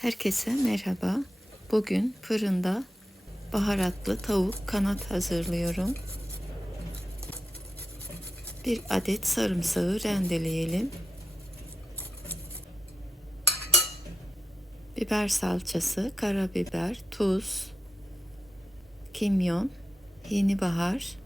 Herkese merhaba. Bugün fırında baharatlı tavuk kanat hazırlıyorum. Bir adet sarımsağı rendeleyelim. Biber salçası, karabiber, tuz, kimyon, yeni bahar,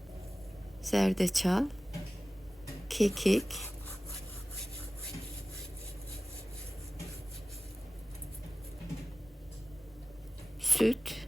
zerdeçal, kekik, süt,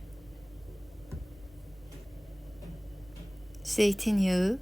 zeytinyağı,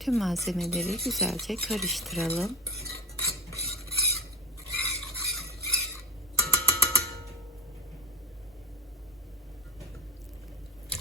tüm malzemeleri güzelce karıştıralım.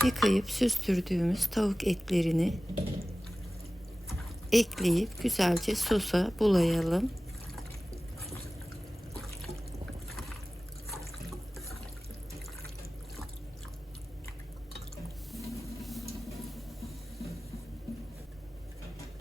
Yıkayıp süstürdüğümüz tavuk etlerini ekleyip güzelce sosa bulayalım.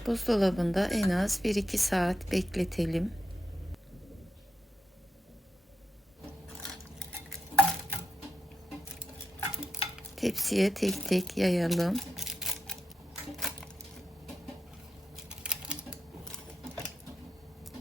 Buzdolabında en az 1-2 saat bekletelim. Tepsiye tek tek yayalım.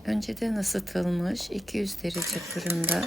Önceden ısıtılmış 200 derece fırında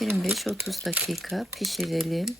25-30 dakika pişirelim.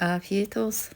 Uh, our futures.